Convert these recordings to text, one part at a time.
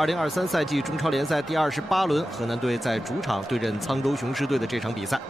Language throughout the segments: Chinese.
二零二三赛季中超联赛第二十八轮，河南队在主场对阵沧州雄狮队的这场比赛。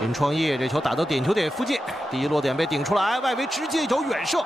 林创业这球打到点球点附近，第一落点被顶出来，外围直接一脚远射。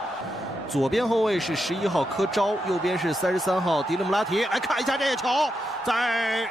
左边后卫是十一号柯昭，右边是三十三号迪勒姆拉提。来看一下这个球，在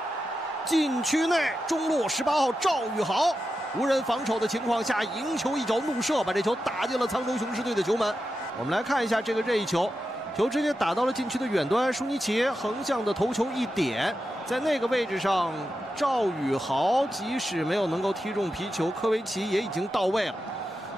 禁区内中路十八号赵宇豪无人防守的情况下，迎球一脚怒射，把这球打进了沧州雄狮队的球门。我们来看一下这个任意球，球直接打到了禁区的远端，舒尼奇横向的头球一点，在那个位置上，赵宇豪即使没有能够踢中皮球，科维奇也已经到位了。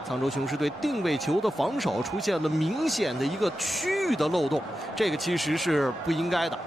沧州雄狮队定位球的防守出现了明显的一个区域的漏洞，这个其实是不应该的。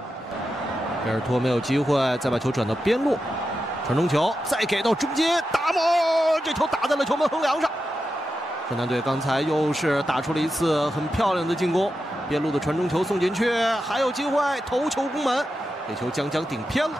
贝尔托没有机会再把球转到边路，传中球再给到中间，打门，这球打在了球门横梁上。河南队刚才又是打出了一次很漂亮的进攻，边路的传中球送进去，还有机会头球攻门，这球将将顶偏了。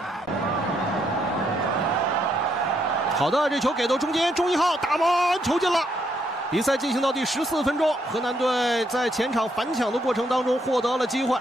好的，这球给到中间，钟一号打门，球进了。比赛进行到第十四分钟，河南队在前场反抢的过程当中获得了机会，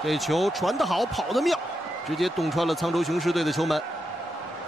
这球传得好，跑得妙，直接洞穿了沧州雄狮队的球门。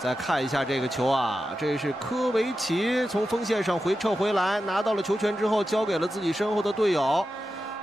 再看一下这个球啊，这是科维奇从锋线上回撤回来，拿到了球权之后交给了自己身后的队友。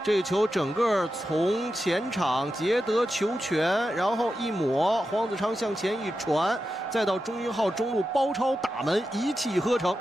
这球整个从前场截得球权，然后一抹，黄子昌向前一传，再到钟英浩中路包抄打门，一气呵成。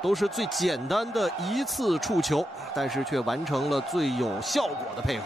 都是最简单的一次触球，但是却完成了最有效果的配合。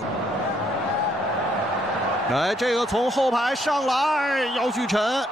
来，这个从后排上来，姚旭晨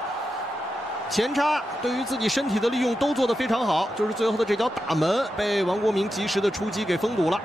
前插，对于自己身体的利用都做得非常好，就是最后的这脚打门被王国明及时的出击给封堵了。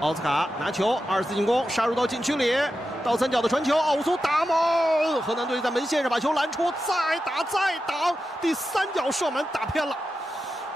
奥斯卡拿球，二次进攻杀入到禁区里，倒三角的传球，奥苏打门，河南队在门线上把球拦出，再打再挡，第三脚射门打偏了。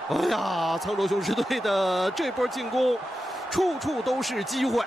哎呀，沧州雄狮队的这波进攻，处处都是机会。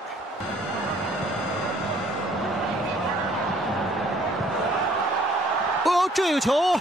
哦，这个球，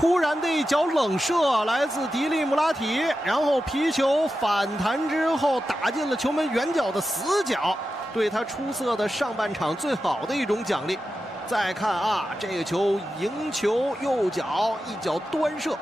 突然的一脚冷射来自迪利穆拉提，然后皮球反弹之后打进了球门远角的死角，对他出色的上半场最好的一种奖励。再看啊，这个球迎球右脚一脚端射。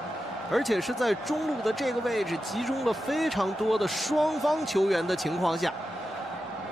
而且是在中路的这个位置集中了非常多的双方球员的情况下，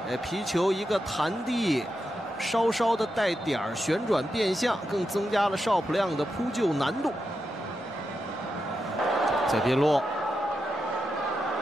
呃，皮球一个弹地，稍稍的带点儿旋转变向，更增加了邵普亮的扑救难度。在边路，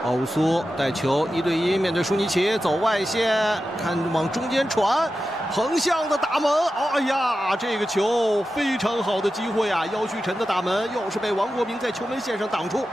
奥乌苏带球一对一面对舒尼奇走外线，看往中间传。横向的打门，哎呀，这个球非常好的机会啊！姚旭晨的打门又是被王国明在球门线上挡出。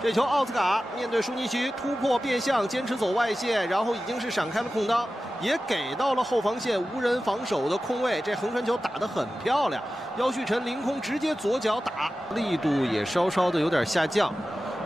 这球奥斯卡面对舒尼奇突破变向，坚持走外线，然后已经是闪开了空当，也给到了后防线无人防守的空位。这横传球打得很漂亮，姚旭晨凌空直接左脚打，力度也稍稍的有点下降。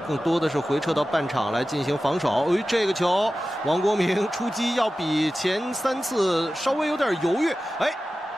更多的是回撤到半场来进行防守。由于这个球，王国明出击要比前三次稍微有点犹豫。哎，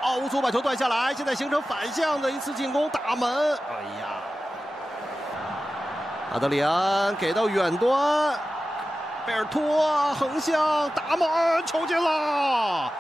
奥乌苏把球断下来，现在形成反向的一次进攻打门。哎呀，阿德里安给到远端，贝尔托横向打门，球进了。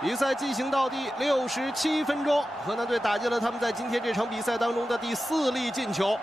比赛进行到第六十七分钟，河南队打进了他们在今天这场比赛当中的第四粒进球。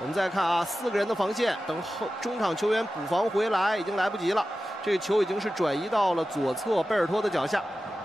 我们再看啊，四个人的防线，等后中场球员补防回来已经来不及了。这个球已经是转移到了左侧贝尔托的脚下。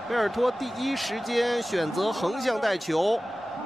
贝尔托第一时间选择横向带球，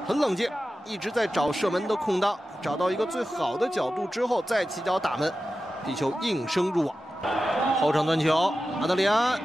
很冷静，一直在找射门的空当，找到一个最好的角度之后再起脚打门，地球应声入网。后场断球，阿德里安。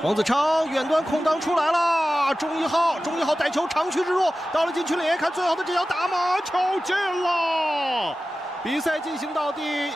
黄子昌远端空当出来了，中一号，中一号带球长驱直入，到了禁区里，看最后的这脚打门，球进了。比赛进行到第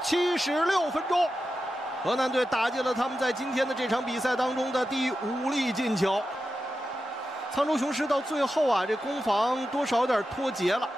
七十六分钟，河南队打进了他们在今天的这场比赛当中的第五粒进球。沧州雄狮到最后啊，这攻防多少有点脱节了，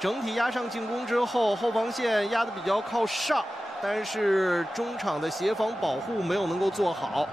整体压上进攻之后后防线压的比较靠上但是中场的协防保护没有能够做好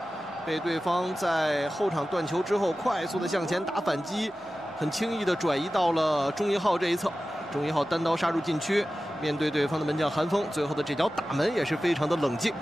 被对方在后场断球之后快速的向前打反击很轻易的转移到了中一号这一侧。中一号单刀杀入禁区面对对方的门将韩风最后的这脚打门也是非常的冷静。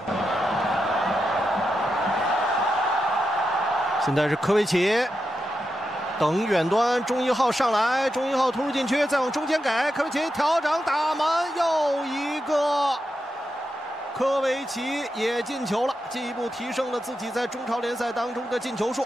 现在是科维奇等远端中一号上来，中一号突入禁区，再往中间给科维奇调整打门，又一个，科维奇也进球了，进一步提升了自己在中超联赛当中的进球数。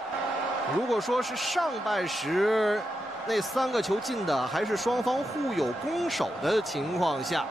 如果说是上半时那三个球进的还是双方互有攻守的情况下。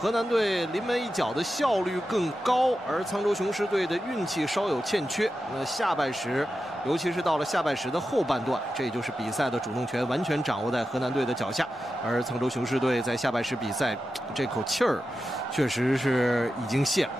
河南队临门一脚的效率更高，而沧州雄狮队的运气稍有欠缺。那下半时，尤其是到了下半时的后半段，这就是比赛的主动权完全掌握在河南队的脚下。而沧州雄狮队在下半时比赛这口气儿，确实是已经泄了。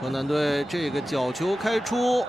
河南队这个角球开出，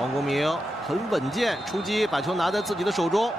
王国明。很稳健出击，把球拿在自己的手中。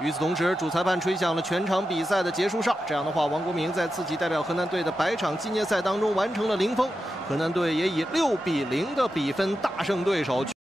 与此同时，主裁判吹响了全场比赛的结束哨。这样的话，王国明在自己代表河南队的百场纪念赛当中完成了零封。河南队也以六比零的比分大胜对手。